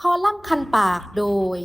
คอลัมน์คันปากโดย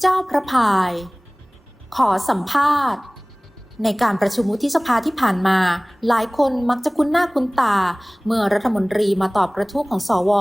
เจ้าพระพาย ขอสัมภาษณ์ ในการประชุมวุฒิสภาที่ผ่านมา หลายคนมักจะคุ้นหน้าคุ้นตา เมื่อรัฐมนตรีมาตอบกระทู้ของสว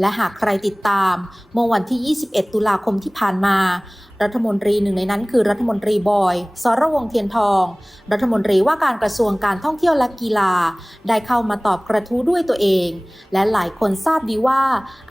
และหากใครติดตาม เมื่อวันที่ 21 ตุลาคมที่ผ่านมา รัฐมนตรีหนึ่งในนั้นคือรัฐมนตรีบอย สรวงเทียนทอง รัฐมนตรีว่าการกระทรวงการท่องเที่ยวและกีฬา ได้เข้ามาตอบกระทู้ด้วยตัวเอง และหลายคนทราบดีว่า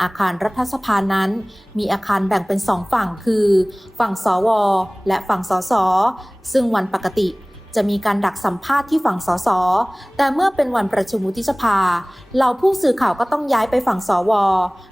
อาคารรัฐสภานั้น มีอาคารแบ่งเป็นสองฝั่งคือ ฝั่งสว และฝั่งสสซึ่งวันปกติ จะมีการดักสัมภาษณ์ที่ฝั่งสส แต่เมื่อเป็นวันประชุมวุฒิสภาเหล่าผู้สื่อข่าวก็ต้องย้ายไปฝั่งสว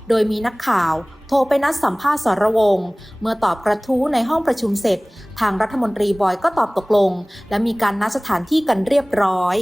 โดยมีนักข่าว โทรไปนัดสัมภาษณ์สรวง เมื่อตอบกระทู้ในห้องประชุมเสร็จ ทางรัฐมนตรีบอยก็ตอบตกลง และมีการนัดสถานที่กันเรียบร้อย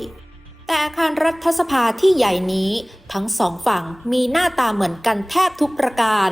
แต่อาคารรัฐสภาที่ใหญ่นี้ ทั้งสองฝั่งมีหน้าตาเหมือนกันแทบทุกประการ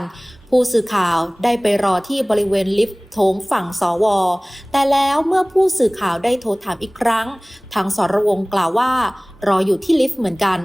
ผู้สื่อข่าวได้ไปรอที่บริเวณลิฟต์โถงฝั่งสว แต่แล้วเมื่อผู้สื่อข่าวได้โทรถามอีกครั้ง ทางสรวงกล่าวว่า รออยู่ที่ลิฟต์เหมือนกัน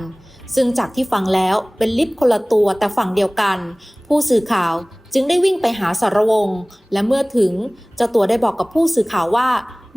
ซึ่งจากที่ฟังแล้วเป็นลิฟต์คนละตัวแต่ฝั่งเดียวกัน ผู้สื่อข่าวจึงได้วิ่งไปหาสรวง และเมื่อถึงเจ้าตัวได้บอกกับผู้สื่อข่าวว่า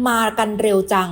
มากันเร็วจัง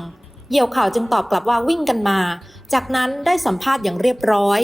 เหยี่ยวข่าวจึงตอบกลับว่าวิ่งกันมา จากนั้นได้สัมภาษณ์อย่างเรียบร้อย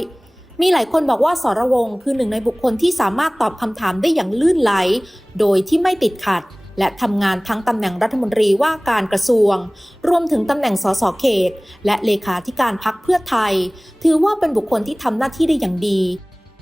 มีหลายคนบอกว่าสรวงคือหนึ่งในบุคคลที่สามารถตอบคำถามได้อย่างลื่นไหล โดยที่ไม่ติดขัด และทำงานทั้งตำแหน่งรัฐมนตรีว่าการกระทรวง รวมถึงตำแหน่งสสเขต และเลขาธิการพักเพื่อไทย ถือว่าเป็นบุคคลที่ทำหน้าที่ได้อย่างดี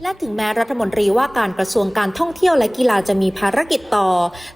และถึงแม้รัฐมนตรีว่าการกระทรวงการท่องเที่ยวและกีฬาจะมีภารกิจต่อ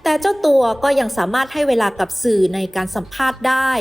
แต่เจ้าตัวก็ยังสามารถให้เวลากับสื่อในการสัมภาษณ์ได้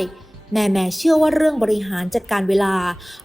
แม่แม่เชื่อว่าเรื่องบริหารจัดการเวลา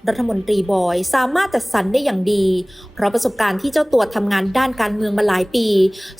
รัฐมนตรีบอยสามารถจัดสรรได้อย่างดี เพราะประสบการณ์ที่เจ้าตัวทำงานด้านการเมืองมาหลายปี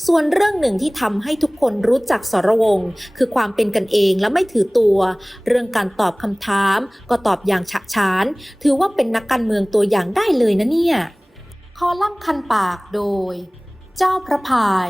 ส่วนเรื่องหนึ่งที่ทำให้ทุกคนรู้จักสรวง คือความเป็นกันเองและไม่ถือตัว เรื่องการตอบคำถาม ก็ตอบอย่างฉะฉาน ถือว่าเป็นนักการเมืองตัวอย่างได้เลยนะเนี่ย คอลัมน์คันปากโดย เจ้าพระพาย